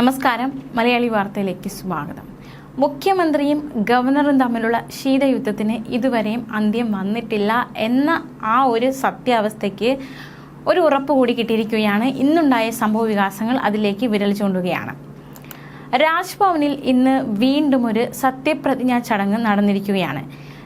നമസ്കാരം. മലയാളി വാർത്തയിലേക്ക് സ്വാഗതം. മുഖ്യമന്ത്രിയും ഗവർണറും തമ്മിലുള്ള ശീതയുദ്ധത്തിന് ഇതുവരെയും അന്ത്യം വന്നിട്ടില്ല എന്ന ആ ഒരു സത്യാവസ്ഥയ്ക്ക് ഒരു ഉറപ്പ് കൂടി കിട്ടിയിരിക്കുകയാണ്. ഇന്നുണ്ടായ സംഭവ വികാസങ്ങൾ അതിലേക്ക് വിരൽ ചൂണ്ടുകയാണ്. രാജ്ഭവനിൽ ഇന്ന് വീണ്ടും ഒരു സത്യപ്രതിജ്ഞാ ചടങ്ങ് നടന്നിരിക്കുകയാണ്.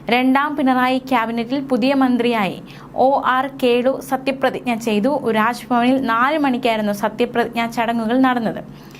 രണ്ടാം പിണറായി ക്യാബിനറ്റിൽ പുതിയ മന്ത്രിയായി ഒ ആർ കേളു സത്യപ്രതിജ്ഞ ചെയ്തു. രാജ്ഭവനിൽ നാല് മണിക്കായിരുന്നു സത്യപ്രതിജ്ഞാ ചടങ്ങുകൾ നടന്നത്.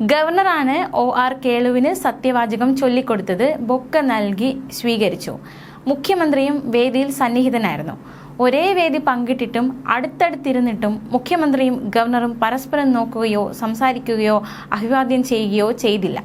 ഗവർണറാണ് ഒ ആർ കേളുവിന് സത്യവാചകം ചൊല്ലിക്കൊടുത്തത് ബൊക്ക നൽകി സ്വീകരിച്ചു. മുഖ്യമന്ത്രിയും വേദിയിൽ സന്നിഹിതനായിരുന്നു. ഒരേ വേദി പങ്കിട്ടിട്ടും അടുത്തടുത്തിരുന്നിട്ടും മുഖ്യമന്ത്രിയും ഗവർണറും പരസ്പരം നോക്കുകയോ സംസാരിക്കുകയോ അഭിവാദ്യം ചെയ്യുകയോ ചെയ്തില്ല.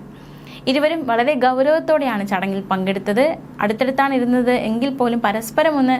ഇരുവരും വളരെ ഗൗരവത്തോടെയാണ് ചടങ്ങിൽ പങ്കെടുത്തത്. അടുത്തടുത്താണ് ഇരുന്നത് എങ്കിൽ പോലും പരസ്പരം ഒന്ന്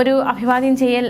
ഒരു അഭിവാദ്യം ചെയ്യൽ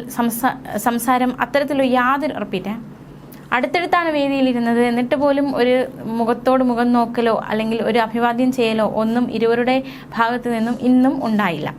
സംസാരം അത്തരത്തിലുള്ള യാതൊരു ഉറപ്പിറ്റേ അടുത്തടുത്താണ് വേദിയിലിരുന്നത്. എന്നിട്ട് പോലും ഒരു മുഖത്തോട് മുഖം നോക്കലോ അല്ലെങ്കിൽ ഒരു അഭിവാദ്യം ചെയ്യലോ ഒന്നും ഇരുവരുടെ ഭാഗത്തു നിന്നും ഇന്നും ഉണ്ടായില്ല.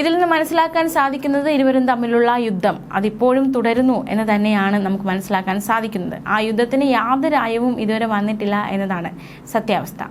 ഇതിൽ നിന്ന് മനസ്സിലാക്കാൻ സാധിക്കുന്നത് ഇരുവരും തമ്മിലുള്ള യുദ്ധം. അതിപ്പോഴും തുടരുന്നു എന്ന് തന്നെയാണ് നമുക്ക് മനസ്സിലാക്കാൻ സാധിക്കുന്നത്. ആ യുദ്ധത്തിന് യാതൊരു അയവും ഇതുവരെ വന്നിട്ടില്ല എന്നതാണ് സത്യാവസ്ഥ.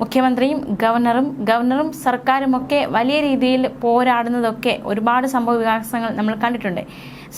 മുഖ്യമന്ത്രിയും ഗവർണറും ഗവർണറും സർക്കാരുമൊക്കെ വലിയ രീതിയിൽ പോരാടുന്നതൊക്കെ ഒരുപാട് സംഭവ വികാസങ്ങൾ നമ്മൾ കണ്ടിട്ടുണ്ട്.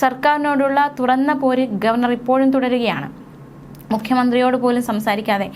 സർക്കാരിനോടുള്ള തുറന്ന പോര് ഗവർണർ ഇപ്പോഴും തുടരുകയാണ്. മുഖ്യമന്ത്രിയോട് പോലും സംസാരിക്കാതെ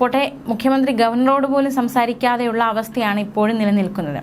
പോട്ടെ മുഖ്യമന്ത്രി ഗവർണറോട് പോലും സംസാരിക്കാതെയുള്ള അവസ്ഥയാണ് ഇപ്പോഴും നിലനിൽക്കുന്നത്.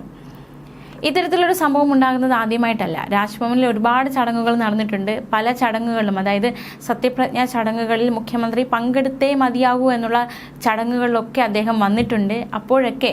ഇത്തരത്തിലൊരു സംഭവം ഉണ്ടാകുന്നത് ആദ്യമായിട്ടല്ല. രാജ്ഭവനിൽ ഒരുപാട് ചടങ്ങുകൾ നടന്നിട്ടുണ്ട്. പല ചടങ്ങുകളിലും അതായത് സത്യപ്രതിജ്ഞാ ചടങ്ങുകളിൽ മുഖ്യമന്ത്രി പങ്കെടുത്തേ മതിയാകൂ എന്നുള്ള ചടങ്ങുകളിലൊക്കെ അദ്ദേഹം വന്നിട്ടുണ്ട്. അപ്പോഴൊക്കെ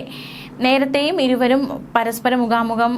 നേരത്തെയും ഇരുവരും പരസ്പരം മുഖാമുഖം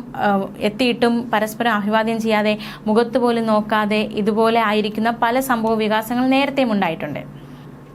എത്തിയിട്ടും പരസ്പരം അഭിവാദ്യം ചെയ്യാതെ മുഖത്ത് പോലും നോക്കാതെ ഇതുപോലെ ആയിരിക്കുന്ന പല സംഭവ വികാസങ്ങൾ നേരത്തെയും ഉണ്ടായിട്ടുണ്ട്.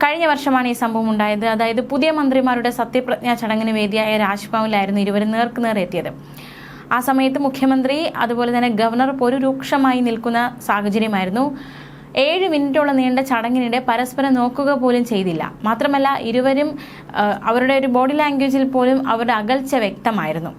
കഴിഞ്ഞ വർഷമാണ് ഈ സംഭവം ഉണ്ടായത്. അതായത് പുതിയ മന്ത്രിമാരുടെ സത്യപ്രതിജ്ഞാ ചടങ്ങിന് വേദിയായ രാജ്ഭവനിലായിരുന്നു ഇരുവരും നേർക്കുനേർ എത്തിയത്. ആ സമയത്ത് മുഖ്യമന്ത്രി അതുപോലെ തന്നെ ഗവർണർ ഒരു രൂക്ഷമായി നിൽക്കുന്ന സാഹചര്യമായിരുന്നു. ഏഴ് മിനിറ്റോളം നീണ്ട ചടങ്ങിനിടെ പരസ്പരം നോക്കുക പോലും ചെയ്തില്ല. മാത്രമല്ല ഇരുവരും അവരുടെ ഒരു ബോഡി ലാംഗ്വേജിൽ പോലും അവരുടെ അകൽച്ച വ്യക്തമായിരുന്നു.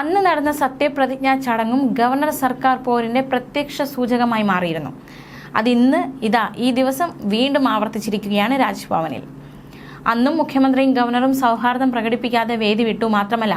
അന്ന് നടന്ന സത്യപ്രതിജ്ഞാ ചടങ്ങും ഗവർണർ സർക്കാർ പോരിന്റെ പ്രത്യക്ഷ സൂചകമായി മാറിയിരുന്നു. അതിന്ന് ഇതാ ഈ ദിവസം വീണ്ടും ആവർത്തിച്ചിരിക്കുകയാണ് രാജ്ഭവനിൽ. അന്നും മുഖ്യമന്ത്രിയും ഗവർണറും സൗഹാർദ്ദം പ്രകടിപ്പിക്കാതെ വേദി വിട്ടു മാത്രമല്ല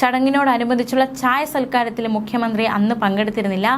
ചടങ്ങിനോടനുബന്ധിച്ചുള്ള ചായ സൽക്കാരത്തിൽ മുഖ്യമന്ത്രി അന്ന് പങ്കെടുത്തിരുന്നില്ല.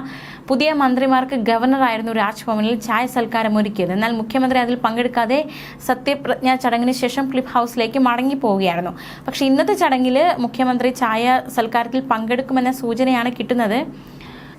പുതിയ മന്ത്രിമാർക്ക് ഗവർണറായിരുന്നു രാജ്ഭവനിൽ ചായ സൽക്കാരം ഒരുക്കിയത്. എന്നാൽ മുഖ്യമന്ത്രി അതിൽ പങ്കെടുക്കാതെ സത്യപ്രജ്ഞ ചടങ്ങിന് ശേഷം ക്ലിഫ് ഹൗസിലേക്ക് മടങ്ങി പോവുകയായിരുന്നു. പക്ഷേ ഇന്നത്തെ ചടങ്ങിൽ മുഖ്യമന്ത്രി ചായ സൽക്കാരത്തിൽ പങ്കെടുക്കുമെന്ന സൂചനയാണ് കിട്ടുന്നത്.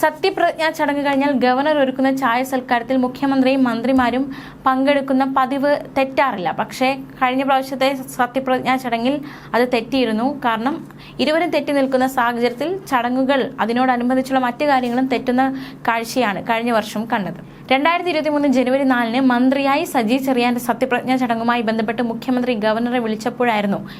സത്യപ്രതിജ്ഞാ ചടങ്ങ് കഴിഞ്ഞാൽ ഗവർണർ ഒരുക്കുന്ന ചായ സൽക്കാരത്തിൽ മുഖ്യമന്ത്രിയും മന്ത്രിമാരും പങ്കെടുക്കുന്ന പതിവ് തെറ്റാറില്ല. പക്ഷേ കഴിഞ്ഞ പ്രാവശ്യത്തെ സത്യപ്രതിജ്ഞാ ചടങ്ങിൽ അത് തെറ്റിയിരുന്നു. കാരണം ഇരുവരും തെറ്റി നിൽക്കുന്ന സാഹചര്യത്തിൽ ചടങ്ങുകൾ അതിനോടനുബന്ധിച്ചുള്ള മറ്റു കാര്യങ്ങളും തെറ്റുന്ന കാഴ്ചയാണ് കഴിഞ്ഞ വർഷം കണ്ടത്. രണ്ടായിരത്തി ഇരുപത്തി മൂന്ന് ജനുവരി നാലിന് മന്ത്രിയായി സജി ചെറിയാന്റെ സത്യപ്രതിജ്ഞാ ചടങ്ങുമായി ബന്ധപ്പെട്ട് മുഖ്യമന്ത്രി ഗവർണറെ വിളിച്ചപ്പോഴായിരുന്നു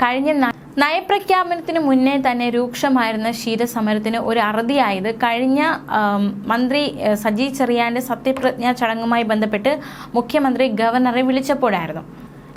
കഴിഞ്ഞ നയപ്രഖ്യാപനത്തിന് മുന്നേ തന്നെ രൂക്ഷമായിരുന്ന ശീതസമരത്തിന് ഒരു അറുതിയായത് കഴിഞ്ഞ മന്ത്രി സജി ചെറിയാന്റെ സത്യപ്രതിജ്ഞാ ചടങ്ങുമായി ബന്ധപ്പെട്ട് മുഖ്യമന്ത്രി ഗവർണറെ വിളിച്ചപ്പോഴായിരുന്നു.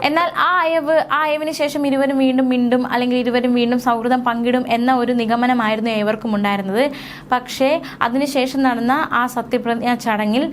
എന്നാൽ ആ അയവ് ആ അയവിന് ശേഷം ഇരുവരും വീണ്ടും മിണ്ടും അല്ലെങ്കിൽ ഇരുവരും വീണ്ടും സൗഹൃദം പങ്കിടും എന്ന ഒരു നിഗമനമായിരുന്നു ഏവർക്കും ഉണ്ടായിരുന്നത്. പക്ഷേ അതിനുശേഷം നടന്ന ആ സത്യപ്രതിജ്ഞാ ചടങ്ങിൽ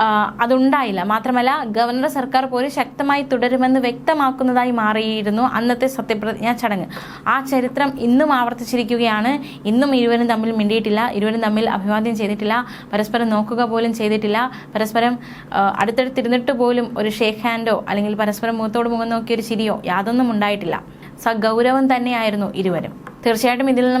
അതുണ്ടായില്ല. മാത്രമല്ല ഗവർണർ സർക്കാർ പോലും ശക്തമായി തുടരുമെന്ന് വ്യക്തമാക്കുന്നതായി മാറിയിരുന്നു അന്നത്തെ സത്യപ്രതിജ്ഞാ ചടങ്ങ്. ആ ചരിത്രം ഇന്നും ആവർത്തിച്ചിരിക്കുകയാണ്. ഇന്നും ഇരുവരും തമ്മിൽ മിണ്ടിയിട്ടില്ല. ഇരുവരും തമ്മിൽ അഭിവാദ്യം ചെയ്തിട്ടില്ല. പരസ്പരം നോക്കുക പോലും ചെയ്തിട്ടില്ല. പരസ്പരം അടുത്തടുത്തിരുന്നിട്ട് പോലും ഒരു ഷേക്ക് ഹാൻഡോ അല്ലെങ്കിൽ പരസ്പരം മുഖത്തോട് മുഖം നോക്കിയ ഒരു ചിരിയോ യാതൊന്നും ഉണ്ടായിട്ടില്ല. സഗൗരവം തന്നെയായിരുന്നു ഇരുവരും. തീർച്ചയായിട്ടും ഇതിൽ നിന്ന്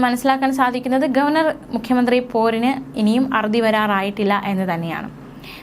മനസ്സിലാക്കാൻ സാധിക്കുന്നത് ഗവർണർ മുഖ്യമന്ത്രി പോരിന് ഇനിയും അറുതി വരാറായിട്ടില്ല എന്ന് തന്നെയാണ്.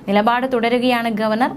നിലപാട് തുടരുകയാണ് ഗവർണർ.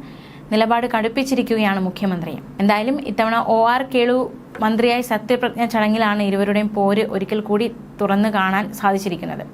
നിലപാട് കടുപ്പിച്ചിരിക്കുകയാണ് മുഖ്യമന്ത്രി. എന്തായാലും ഇത്തവണ ഒ ആർ കേളു മന്ത്രിയായി സത്യപ്രതിജ്ഞ ചടങ്ങിലാണ് ഇരുവരുടെയും പോര് ഒരിക്കൽ കൂടി തുറന്നു കാണാൻ സാധിച്ചിരിക്കുന്നത്.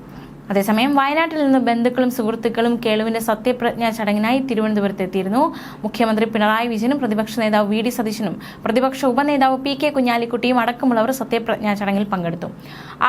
അതേസമയം വയനാട്ടിൽ നിന്ന് ബന്ധുക്കളും സുഹൃത്തുക്കളും കേളുവിന്റെ സത്യപ്രജ്ഞാ ചടങ്ങിനായി തിരുവനന്തപുരത്ത് എത്തിയിരുന്നു. മുഖ്യമന്ത്രി പിണറായി വിജയനും പ്രതിപക്ഷ നേതാവ് വി ഡി സതീശനും പ്രതിപക്ഷ ഉപനേതാവ് പി കെ കുഞ്ഞാലിക്കുട്ടിയും അടക്കമുള്ളവർ സത്യപ്രജ്ഞാ ചടങ്ങിൽ പങ്കെടുത്തു.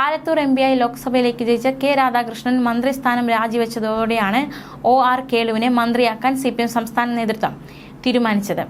ആലത്തൂർ എം പിയായി ലോക്സഭയിലേക്ക് ജയിച്ച കെ രാധാകൃഷ്ണൻ മന്ത്രിസ്ഥാനം രാജിവെച്ചതോടെയാണ് ഒ ആർ കേളുവിനെ മന്ത്രിയാക്കാൻ സി സംസ്ഥാന നേതൃത്വം തീരുമാനിച്ചത്.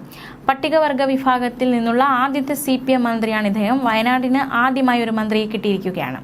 പട്ടികവർഗ വിഭാഗത്തിൽ നിന്നുള്ള ആദ്യത്തെ സി പി എം മന്ത്രിയാണ് ഇദ്ദേഹം. വയനാടിന് ആദ്യമായി ഒരു മന്ത്രിയെ കിട്ടിയിരിക്കുകയാണ്.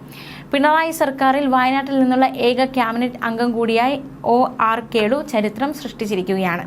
പിണറായി സർക്കാരിൽ വയനാട്ടിൽ നിന്നുള്ള ഏക ക്യാബിനറ്റ് അംഗം കൂടിയായി ഒ. ആർ. കേളു ചരിത്രം സൃഷ്ടിച്ചിരിക്കുകയാണ്.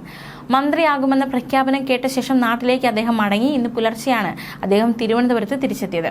മന്ത്രിയാകുമെന്ന പ്രഖ്യാപനം കേട്ട ശേഷം നാട്ടിലേക്ക് അദ്ദേഹം മടങ്ങി ഇന്ന് പുലർച്ചെയാണ് അദ്ദേഹം തിരുവനന്തപുരത്ത് തിരിച്ചെത്തിയത്.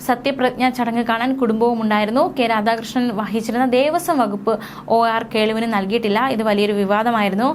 സത്യപ്രജ്ഞ ചടങ്ങ് കാണാൻ കുടുംബവും ഉണ്ടായിരുന്നു. കെ. രാധാകൃഷ്ണൻ വഹിച്ചിരുന്ന ദേവസ്വം വകുപ്പ് ഒ. ആർ. കേളുവിന് നൽകിയിട്ടില്ല. ഇത് വലിയൊരു വിവാദമായിരുന്നു.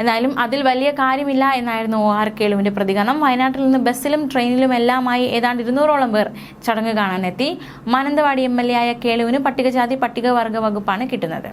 എന്നാലും അതിൽ വലിയ കാര്യമില്ല എന്നായിരുന്നു ഒ ആർ കേളുവിന്റെ പ്രതികരണം. വയനാട്ടിൽ നിന്ന് ബസ്സിലും ട്രെയിനിലും എല്ലാമായി ഏതാണ്ട് ഇരുന്നൂറോളം പേർ ചടങ്ങ് കാണാനെത്തി. മാനന്തവാടി എം എൽ എ ആയ കേളുവിന് പട്ടികജാതി പട്ടികവർഗ വകുപ്പാണ് കിട്ടുന്നത്.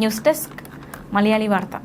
ന്യൂസ് ഡെസ്ക് മലയാളി വാർത്ത.